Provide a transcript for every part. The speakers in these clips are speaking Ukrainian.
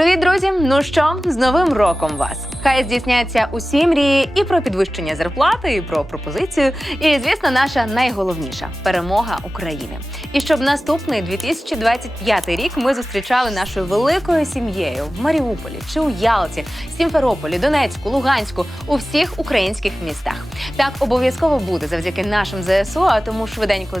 Привіт, друзі! Ну що, з новим роком вас! Хай здійсняться усі мрії і про підвищення зарплати, і про пропозицію, і звісно, наша найголовніша перемога України. І щоб наступний 2025 рік ми зустрічали нашою великою сім'єю в Маріуполі чи у Ялті, Сімферополі, Донецьку, Луганську, у всіх українських містах. Так обов'язково буде завдяки нашим ЗСУ, а тому швиденько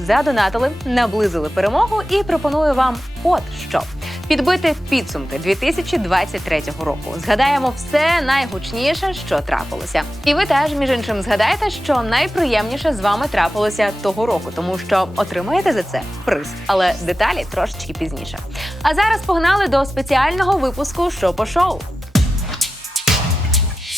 задонатили, наблизили перемогу і пропоную вам от що. Підбити підсумки 2023 року. Згадаємо все найгучніше, що трапилося. І ви теж, між іншим, згадаєте, що найприємніше з вами трапилося того року, тому що отримаєте за це приз, але деталі трошечки пізніше. А зараз погнали до спеціального випуску «Що по шоу.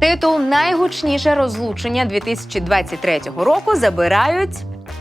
Титул найгучніше розлучення 2023 року забирають.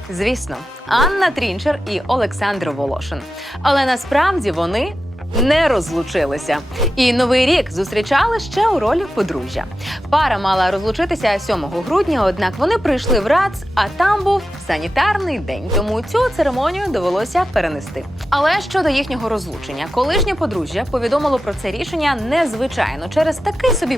Звісно, Анна Трінчер і Олександр Волошин. Але насправді вони не розлучилися. І новий рік зустрічали ще у ролі подружжя. Пара мала розлучитися 7 грудня, однак вони прийшли в РАЦ, а там був санітарний день. Тому цю церемонію довелося перенести. Але щодо їхнього розлучення, колишнє подружжя повідомило про це рішення незвичайно через такий собі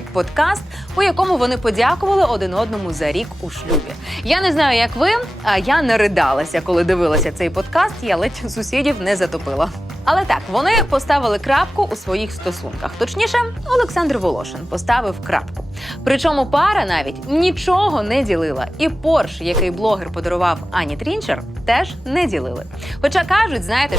подкаст, у якому вони подякували один одному за рік у шлюбі. Я не знаю, як ви, а я не ридалася, коли дивилася цей подкаст. Я ледь сусідів не затопила. Але так, вони поставили крапку у своїх стосунках. Точніше, Олександр Волошин поставив крапку. Причому пара навіть нічого не ділила. І Порш, який блогер подарував Ані Трінчер, теж не ділили. Хоча кажуть, знаєте,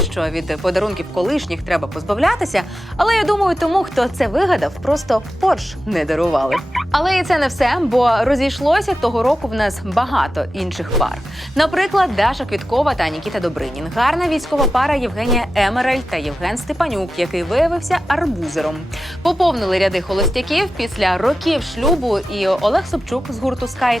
що від подарунків колишніх треба позбавлятися. Але я думаю, тому хто це вигадав, просто Порш не дарували. Але і це не все, бо розійшлося того року в нас багато інших пар. Наприклад, Даша Квіткова та Нікіта Добринін, гарна військова пара Євгенія Емерель та Євген Степанюк, який виявився арбузером. Поповнили ряди холостяків після років шлюбу і Олег Собчук з гурту Скай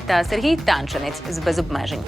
та Сергій Танченець з без обмежень.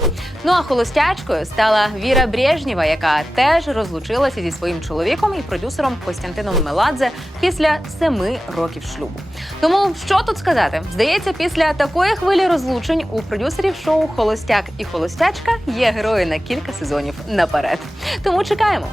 Ну а холостячкою стала Віра Брежнєва, яка теж розлучилася зі своїм чоловіком і продюсером Костянтином Меладзе після семи років шлюбу. Тому що тут сказати? Здається, після такої хвилі розлучень у продюсерів шоу Холостяк і Холостячка є герої на кілька сезонів наперед. Тому чекаємо.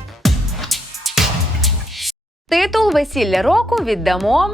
Титул весілля року віддамо.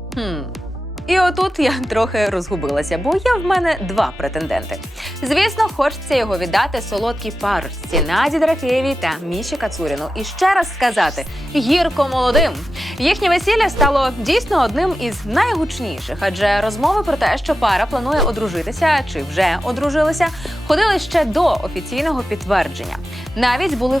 Хм. І отут я трохи розгубилася, бо є в мене два претенденти. Звісно, хочеться його віддати солодкій парочці Наді Дорофєєвій та Міші Кацуріну. І ще раз сказати гірко молодим. Їхнє весілля стало дійсно одним із найгучніших, адже розмови про те, що пара планує одружитися чи вже одружилися, ходили ще до офіційного підтвердження. Навіть були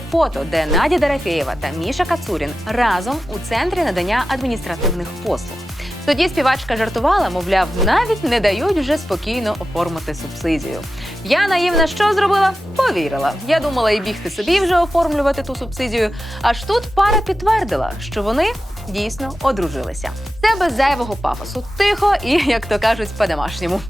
фото, де Надя Дорофєєва та Міша Кацурін разом у центрі надання адміністративних послуг. Тоді співачка жартувала, мовляв, навіть не дають вже спокійно оформити субсидію. Я наївна що зробила? Повірила. Я думала і бігти собі вже оформлювати ту субсидію. Аж тут пара підтвердила, що вони дійсно одружилися. Це без зайвого пафосу, тихо і, як то кажуть, по-домашньому.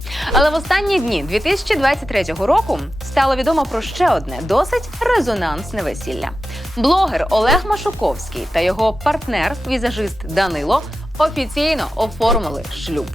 Але в останні дні 2023 року стало відомо про ще одне досить резонансне весілля. Блогер Олег Машуковський та його партнер, візажист Данило, офіційно оформили шлюб.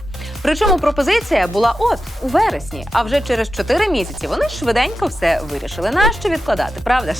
Причому пропозиція була от у вересні, а вже через 4 місяці вони швиденько все вирішили. Нащо відкладати, правда ж?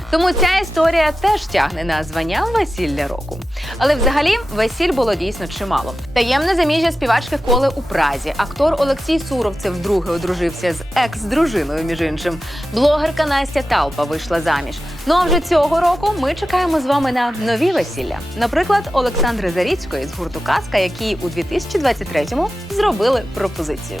Тому ця історія теж тягне на звання весілля року. Але взагалі весіль було дійсно чимало. Таємне заміжжя співачки Коли у Празі. Актор Олексій Суровцев вдруге одружився з екс-дружиною, між іншим. Блогерка Настя Талпа вийшла заміж. Ну а вже цього року ми чекаємо з вами на нові весілля. Наприклад, Олександри Заріцької з гурту Казка, які у 2023-му зробили пропозицію.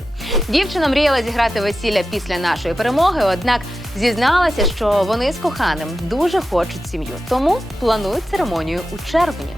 Дівчина мріяла зіграти весілля після нашої перемоги, однак зізналася, що вони з коханим дуже хочуть сім'ю, тому планують церемонію у червні.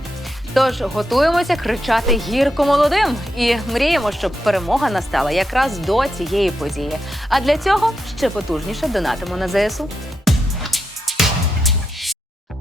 Тож готуємося кричати гірко молодим і мріємо, щоб перемога настала якраз до цієї події. А для цього ще потужніше донатимо на ЗСУ.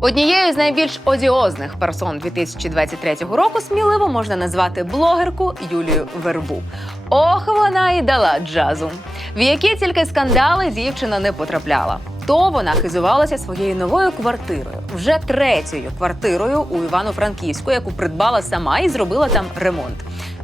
Однією з найбільш одіозних персон 2023 року сміливо можна назвати блогерку Юлію Вербу. Ох, вона і дала джазу. В які тільки скандали дівчина не потрапляла. То вона хизувалася своєю новою квартирою, вже третьою квартирою у Івано-Франківську, яку придбала сама і зробила там ремонт.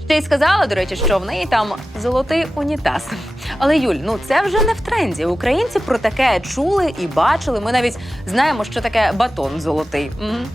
Ще й сказала, до речі, що в неї там золотий унітаз. Але Юль, ну це вже не в тренді. Українці про таке чули і бачили. Ми навіть знаємо, що таке батон золотий. Мгм.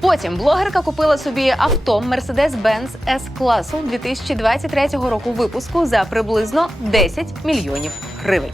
Потім блогерка купила собі авто Mercedes-Benz S-класу 2023 року випуску за приблизно 10 мільйонів гривень.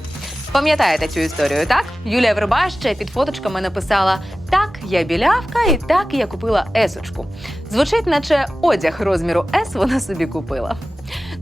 Пам'ятаєте цю історію, так? Юлія Верба ще під фоточками написала: Так, я білявка, і так я купила есочку. Звучить, наче одяг розміру С вона собі купила.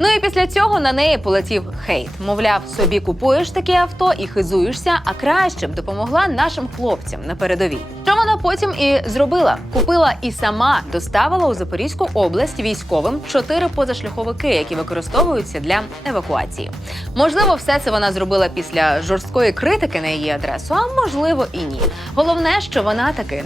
Ну і після цього на неї полетів хейт. Мовляв, собі купуєш таке авто і хизуєшся, а краще б допомогла нашим хлопцям на передовій. Що вона потім і зробила? Купила і сама доставила у Запорізьку область військовим чотири позашляховики, які використовуються для евакуації. Можливо, все це вона зробила після жорсткої критики на її адресу, а можливо і ні. Головне, що вона таки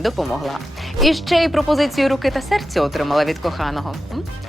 допомогла. І ще й пропозицію руки та серця отримала від коханого.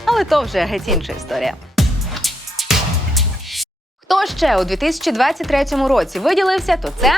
Але то вже геть інша історія. Хто ще у 2023 році виділився, то це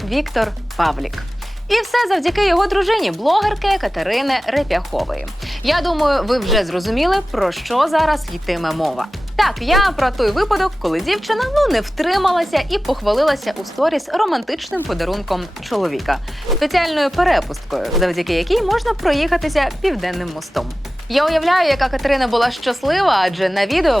Віктор Павлік. І все завдяки його дружині, блогерки Катерини Репяхової. Я думаю, ви вже зрозуміли, про що зараз йтиме мова. Так, я про той випадок, коли дівчина ну не втрималася і похвалилася у сторіс романтичним подарунком чоловіка, спеціальною перепусткою, завдяки якій можна проїхатися південним мостом. Я уявляю, яка Катерина була щаслива, адже на відео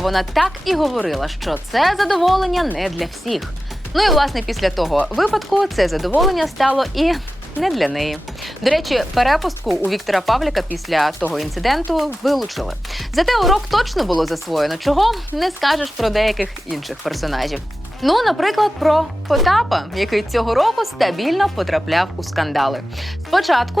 вона так і говорила, що це задоволення не для всіх. Ну і власне після того випадку це задоволення стало і не для неї. До речі, перепустку у Віктора Павліка після того інциденту вилучили. Зате урок точно було засвоєно, чого не скажеш про деяких інших персонажів. Ну, наприклад, про Потапа, який цього року стабільно потрапляв у скандали. Спочатку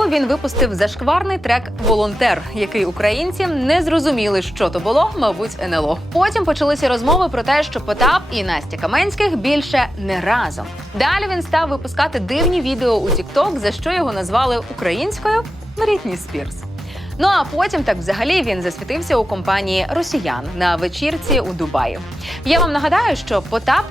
він випустив зашкварний трек Волонтер, який українці не зрозуміли, що то було, мабуть, НЛО. Потім почалися розмови про те, що Потап і Настя Каменських більше не разом. Далі він став випускати дивні відео у TikTok, за що його назвали українською Брітні Спірс. Ну а потім так взагалі він засвітився у компанії росіян на вечірці у Дубаї. Я вам нагадаю, що Потап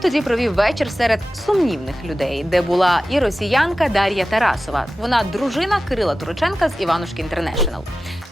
тоді провів вечір серед сумнівних людей, де була і росіянка Дар'я Тарасова. Вона дружина Кирила Туроченка з Іванушки Інтернешнл.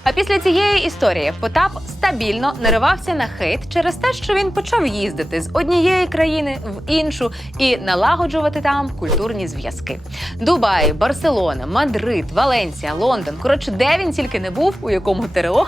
А після цієї історії Потап стабільно наривався на хейт через те, що він почав їздити з однієї країни в іншу і налагоджувати там культурні зв'язки. Дубай, Барселона, Мадрид, Валенсія, Лондон. Коротше, де він тільки не був, у якому ТРО,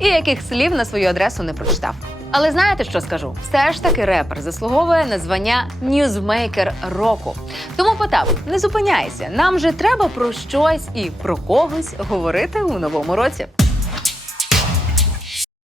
і яких слів на свою адресу не прочитав. Але знаєте, що скажу? Все ж таки репер заслуговує на звання ньюзмейкер року. Тому Потап, не зупиняйся. Нам же треба про щось і про когось говорити у новому році.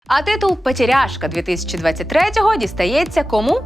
А титул Потеряшка 2023-го дістається кому?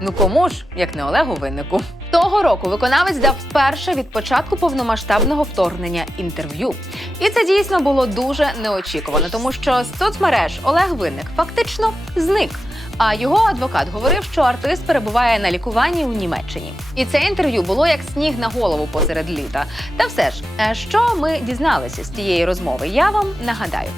Ну кому ж, як не Олегу Виннику. Того року виконавець дав вперше від початку повномасштабного вторгнення інтерв'ю. І це дійсно було дуже неочікувано, тому що з соцмереж Олег Винник фактично зник. А його адвокат говорив, що артист перебуває на лікуванні у Німеччині. І це інтерв'ю було як сніг на голову посеред літа. Та все ж, е, що ми дізналися з тієї розмови, я вам нагадаю.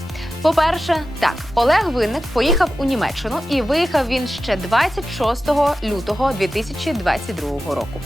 По-перше, так, Олег Винник поїхав у Німеччину і виїхав він ще 26 лютого 2022 року.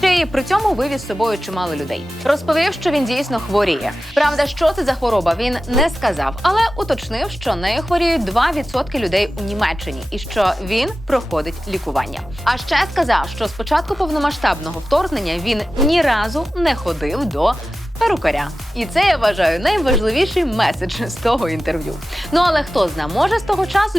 Ще й при цьому вивіз з собою чимало людей. Розповів, що він дійсно хворіє. Правда, що це за хвороба, він не сказав, але уточнив, що нею хворіють 2% людей у Німеччині і що він проходить лікування. А ще сказав, що з початку повномасштабного вторгнення він ні разу не ходив до перукаря. І це я вважаю найважливіший меседж з того інтерв'ю. Ну але хто зна, може з того часу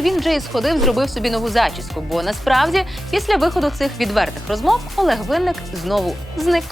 він вже і сходив, зробив собі нову зачіску, бо насправді після виходу цих відвертих розмов Олег Винник знову зник.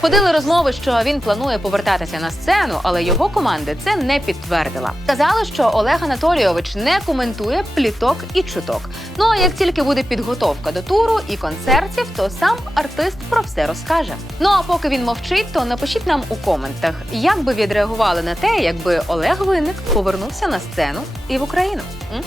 Ходили розмови, що він планує повертатися на сцену, але його команда це не підтвердила. Казали, що Олег Анатолійович не коментує пліток і чуток. Ну а як тільки буде підготовка до туру і концертів, то сам артист про все розкаже. Ну а поки він мовчить, то напишіть нам у коментах, як би відреагували на те, якби Олег Винник повернувся на сцену і в Україну. М?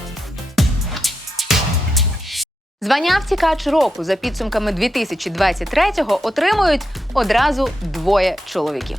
Звання втікач року за підсумками 2023-го отримують одразу двоє чоловіків.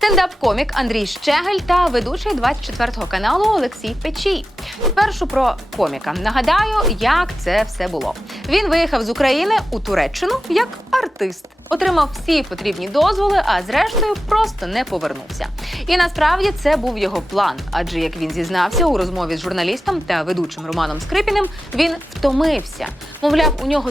Стендап-комік Андрій Щегель та ведучий 24-го каналу Олексій Печій. Спершу про коміка. Нагадаю, як це все було. Він виїхав з України у Туреччину як артист. Отримав всі потрібні дозволи, а зрештою просто не повернувся. І насправді це був його план. Адже як він зізнався у розмові з журналістом та ведучим Романом Скрипіним, він втомився. Мовляв, у нього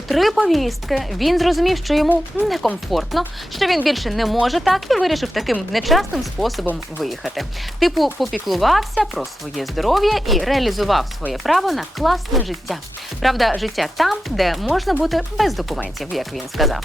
три повістки. Він зрозумів, що йому некомфортно, що він більше не може так, і вирішив таким нечасним способом виїхати. Типу, попіклувався про своє здоров'я і реалізував своє право на класне життя. Правда, життя там, де можна бути без документів, як він сказав.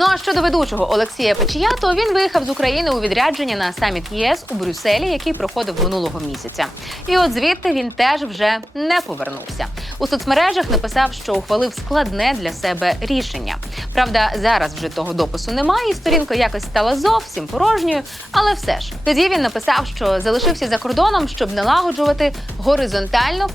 Ну а щодо ведучого Олексія Печія, то він виїхав з України у відрядження на саміт ЄС у Брюсселі, який проходив минулого місяця. І от звідти він теж вже не повернувся. У соцмережах написав, що ухвалив складне для себе рішення. Правда, зараз вже того допису немає, і сторінка якось стала зовсім порожньою. Але все ж тоді він написав, що залишився за кордоном, щоб налагоджувати горизонтальну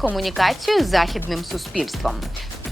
комунікацію з західним суспільством.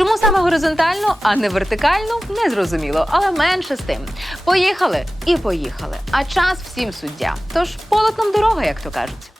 Чому саме горизонтальну, а не вертикальну, не зрозуміло, але менше з тим. Поїхали і поїхали. А час всім суддя. Тож полотном дорога, як то кажуть.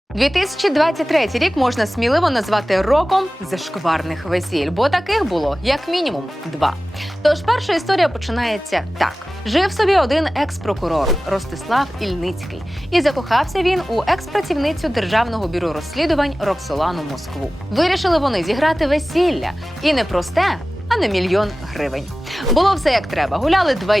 2023 рік можна сміливо назвати роком зашкварних весіль, бо таких було як мінімум два. Тож перша історія починається так: жив собі один екс-прокурор Ростислав Ільницький, і закохався він у екс-працівницю державного бюро розслідувань Роксолану Москву. Вирішили вони зіграти весілля і не просте. А не мільйон гривень. Було все як треба. Гуляли два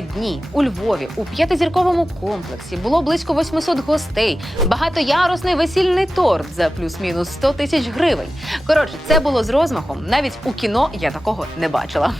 дні у Львові у п'ятизірковому комплексі. Було близько 800 гостей, багатоярусний весільний торт за плюс-мінус 100 тисяч гривень. Коротше, це було з розмахом. Навіть у кіно я такого не бачила.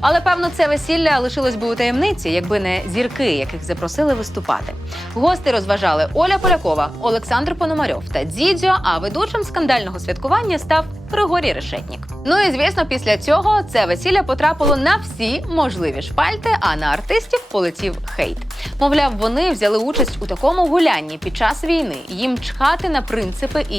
Але певно, це весілля лишилось би у таємниці, якби не зірки, яких запросили виступати. Гости розважали Оля Полякова, Олександр Пономарьов та Дзідзьо. А ведучим скандального святкування став Григорій Решетнік. Ну і звісно, після цього це весілля потрапило на всі можливі шпальти, а на артистів полетів хейт. Мовляв, вони взяли участь у такому гулянні під час війни. Їм чхати на принципи і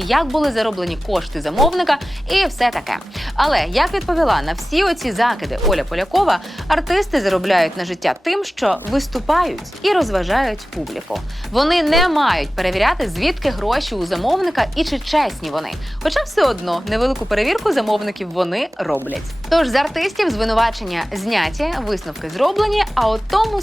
як були зароблені кошти замовника, і все таке. Але як відповіла на всі оці закиди Оля Полякова, артисти заробляють на життя тим, що виступають і розважають публіку. Вони не мають перевіряти, звідки гроші у замовника і чи чесні вони. Хоча все одно невелику перевірку замовників вони роблять. Тож з артистів звинувачення зняті, висновки зроблені. А от тому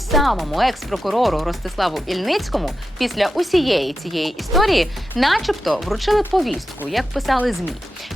самому екс-прокурору Ростиславу Ільницькому після усієї цієї історії, начебто, вручили повістку, як писали змі.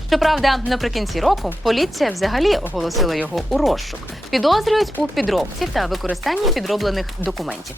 Щоправда, наприкінці року поліція взагалі оголосила його у розшук. Підозрюють у підробці та використанні підроблених документів.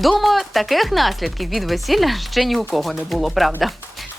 Думаю, таких наслідків від весілля ще ні у кого не було, правда.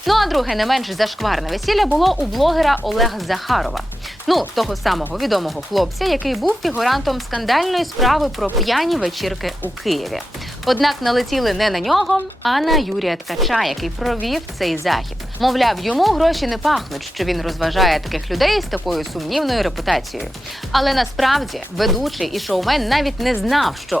Ну а друге, не менш зашкварне весілля було у блогера Олега Захарова. Ну, того самого відомого хлопця, який був фігурантом скандальної справи про п'яні вечірки у Києві. Однак налетіли не на нього, а на Юрія Ткача, який провів цей захід. Мовляв, йому гроші не пахнуть, що він розважає таких людей з такою сумнівною репутацією. Але насправді ведучий і шоумен навіть не знав, що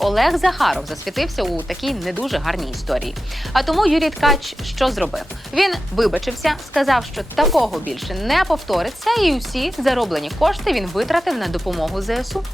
Олег Захаров засвітився у такій не дуже гарній історії. А тому Юрій Ткач що зробив? Він вибачився, сказав, що такого більше не повториться, і усі зароблені кошти він витратив на допомогу ЗСУ.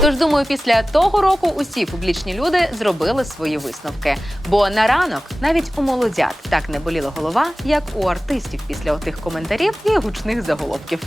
Тож думаю, після того року усі публічні люди зробили свої висновки. Бо на ранок навіть у молодят так не боліла голова, як у артистів після отих коментарів і гучних заголовків.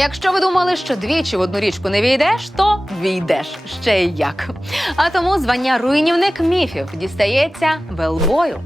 Якщо ви думали, що двічі в одну річку не війдеш, то війдеш ще й як. А тому звання руйнівник міфів дістається велбою.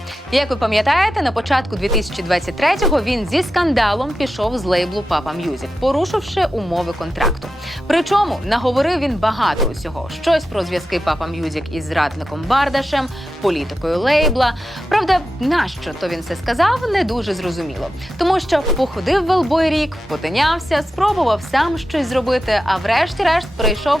Як ви пам'ятаєте, на початку 2023-го він зі скандалом пішов з лейблу Papa Music, порушивши умови контракту. Причому наговорив він багато усього: щось про зв'язки Papa Music із зрадником Бардашем, політикою лейбла. Правда, нащо то він це сказав, не дуже зрозуміло, тому що походив велбой рік, потинявся, спробував сам щось зробити. А врешті-решт прийшов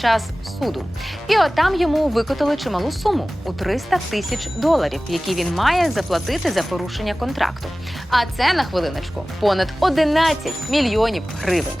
час суду. І от там йому викотили чималу суму у 300 тисяч доларів, які він має заплатити за порушення контракту. А це на хвилиночку понад 11 мільйонів гривень.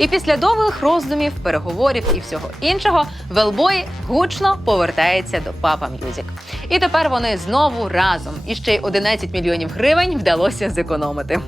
І після довгих роздумів, переговорів і всього іншого, Велбой гучно повертається до Papa Music. І тепер вони знову разом. І ще й 11 мільйонів гривень вдалося зекономити.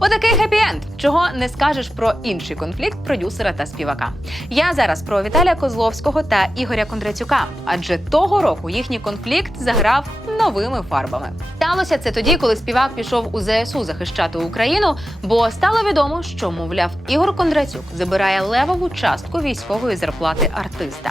Отакий хеппі-енд. Чого не скажеш про інший конфлікт продюсера та співака. Я зараз про Віталія Козловського та Ігоря Кондратюка, адже того року їхній конфлікт заграв новими фарбами. Сталося це тоді, коли співак пішов у ЗСУ захищати Україну, бо стало відомо, що мовляв Ігор Кондратюк забирає левову частку військової зарплати артиста.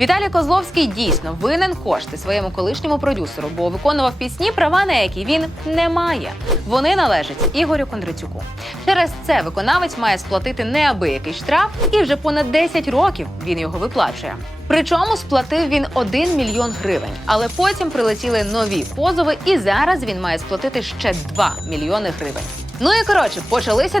Віталій Козловський дійсно винен кошти своєму колишньому продюсеру, бо виконував пісні, права на які він не має. Вони належать Ігорю Кондратюку. Через це виконавець має сплатити неабиякий штраф, і вже понад 10 років він його виплачує. Причому сплатив він 1 мільйон гривень, але потім прилетіли нові позови, і зараз він має сплатити ще 2 мільйони гривень. Ну і коротше, почалися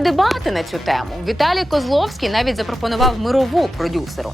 дебати на цю тему. Віталій Козловський навіть запропонував мирову продюсеру.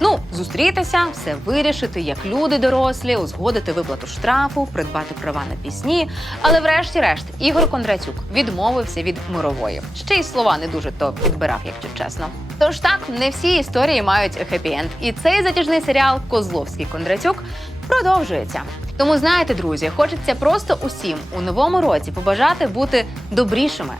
Ну, зустрітися, все вирішити, як люди дорослі, узгодити виплату штрафу, придбати права на пісні. Але врешті-решт Ігор Кондратюк відмовився від мирової. Ще й слова не дуже то підбирав, якщо чесно. Тож так, не всі історії мають хеппі-енд. І цей затяжний серіал Козловський Кондратюк продовжується. Тому знаєте, друзі, хочеться просто усім у новому році побажати бути добрішими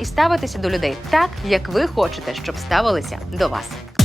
і ставитися до людей так, як ви хочете, щоб ставилися до вас.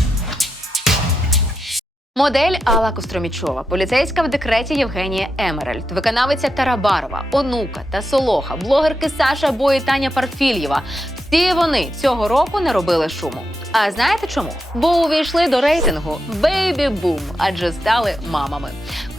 Модель Алла Костромічова, поліцейська в декреті Євгенія Емеральд, виконавиця Тарабарова, Онука та Солоха, блогерки Саша Бо і Таня Парфільєва. Всі вони цього року не робили шуму. А знаєте чому? Бо увійшли до рейтингу Бейбі Бум, адже стали мамами.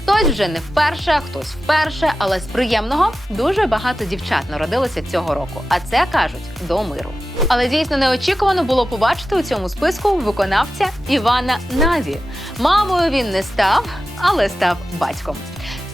Хтось вже не вперше, хтось вперше, але з приємного дуже багато дівчат народилося цього року. А це кажуть до миру. Але дійсно неочікувано було побачити у цьому списку виконавця Івана Назі. Мамою він не став, але став батьком.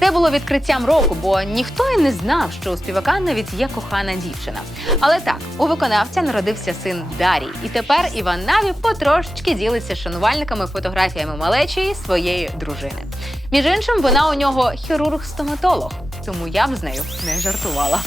Це було відкриттям року, бо ніхто і не знав, що у співака навіть є кохана дівчина. Але так, у виконавця народився син Дарій, і тепер Іван Наві потрошечки ділиться шанувальниками фотографіями малечі своєї дружини. Між іншим, вона у нього хірург-стоматолог, тому я б з нею не жартувала.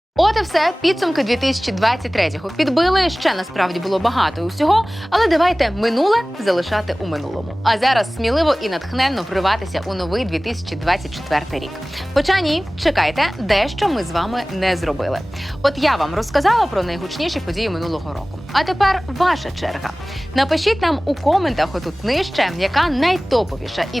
От і все, підсумки 2023-го підбили. Ще насправді було багато усього, але давайте минуле залишати у минулому. А зараз сміливо і натхненно вриватися у новий 2024 рік. Хоча ні, чекайте, дещо ми з вами не зробили. От я вам розказала про найгучніші події минулого року. А тепер ваша черга. Напишіть нам у коментах отут нижче, яка найтоповіша і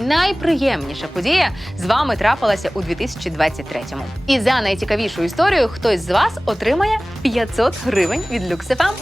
найприємніша подія з вами трапилася у 2023-му. І за найцікавішу історію хтось з вас отримає 500 гривень від LuxFM.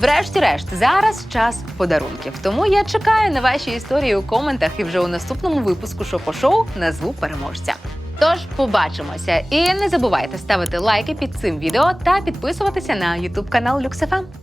Врешті-решт, зараз час подарунків. Тому я чекаю на ваші історії у коментах і вже у наступному випуску шопо-шоу назву переможця. Тож побачимося і не забувайте ставити лайки під цим відео та підписуватися на YouTube канал LuxFM.